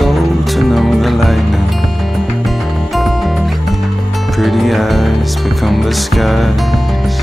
soul to know the lightning. Pretty eyes become the skies.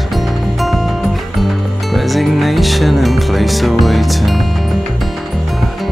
Resignation in place of waiting.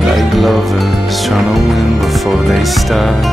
Like lovers trying to win before they start.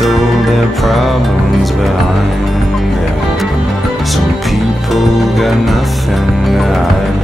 Left all their problems behind them. Some people got nothing to hide.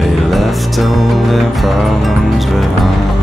They left all their problems behind.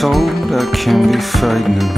Told I can be frightening.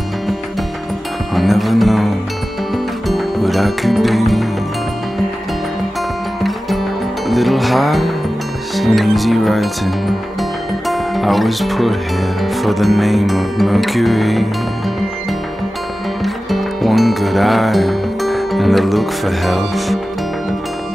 I'll never know what I could be. Little highs and easy writing. I was put here for the name of Mercury. One good eye and a look for health.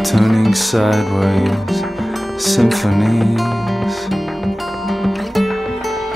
Turning sideways, symphonies.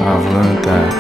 I've learned that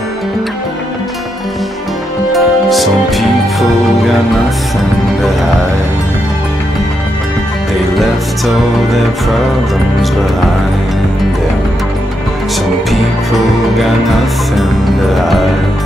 some people got nothing to hide. They left all their problems behind them. Some people got nothing to hide.